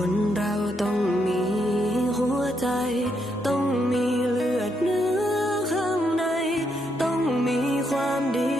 คนเราต้องมีหัวใจ ต้องมีเลือดเนื้อข้างใน ต้องมีความดี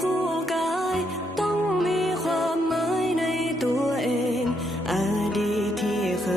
คู่กาย ต้องมีความหมายในตัวเองอดีตที่เค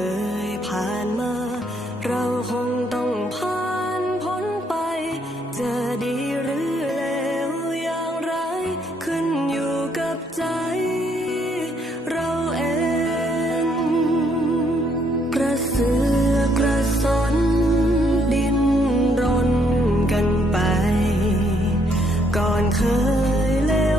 ยผ่านมา เราคงต้องผ่านพ้นไป จะดีหรือ